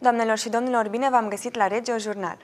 Doamnelor și domnilor, bine v-am găsit la Regio Jurnal.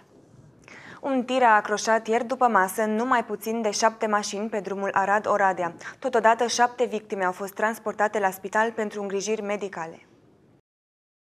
Un tir a acroșat ieri după masă numai puțin de șapte mașini pe drumul Arad-Oradea. Totodată șapte victime au fost transportate la spital pentru îngrijiri medicale.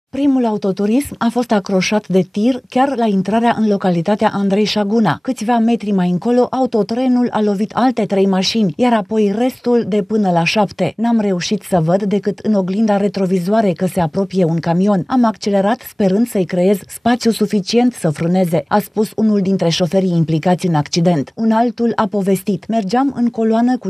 Primul autoturism a fost acroșat de tir chiar la intrarea în localitatea Andrei Șaguna. Câțiva metri mai încolo, autotrenul a lovit alte trei mașini, iar apoi restul de până la șapte. N-am reușit să văd decât în oglinda retrovizoare că se apropie un camion. Am accelerat sperând să-i creez spațiu suficient să frâneze, a spus unul dintre șoferii implicați în accident. Un altul a povestit. Mergeam în coloană cu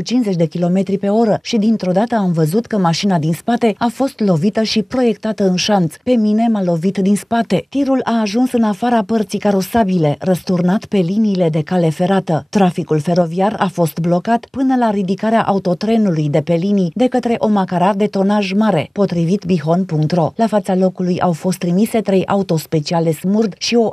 50 de km pe oră și dintr-o dată am văzut că mașina din spate a fost lovită și proiectată în șanț. Pe mine m-a lovit din spate. Tirul a ajuns în afara părții carosabile, răsturnat pe liniile de cale ferată. Traficul feroviar a fost blocat până la ridicarea autotrenului de pe linii de către o macara de tonaj mare, potrivit bihon.ro. La fața locului au fost trimise trei autospeciale smurd și o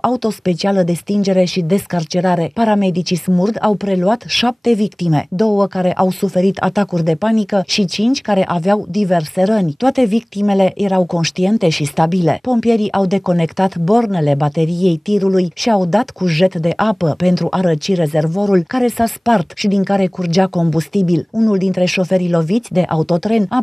autospecială de stingere și descarcerare. Paramedicii smurd au preluat șapte victime, două care au suferit atacuri de panică și cinci care aveau diverse răni. Toate victimele erau conștiente și stabile stabile. Pompierii au deconectat bornele bateriei tirului și au dat cu jet de apă pentru a răci rezervorul care s-a spart și din care curgea combustibil. Unul dintre șoferii loviți de autotren a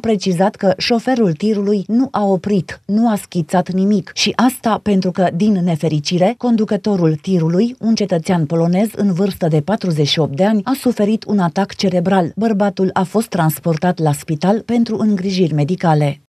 precizat că șoferul tirului nu a oprit, nu a schițat nimic și asta pentru că, din nefericire, conducătorul tirului, un cetățean polonez în vârstă de 48 de ani, a suferit un atac cerebral. Bărbatul a fost transportat la spital pentru îngrijiri medicale.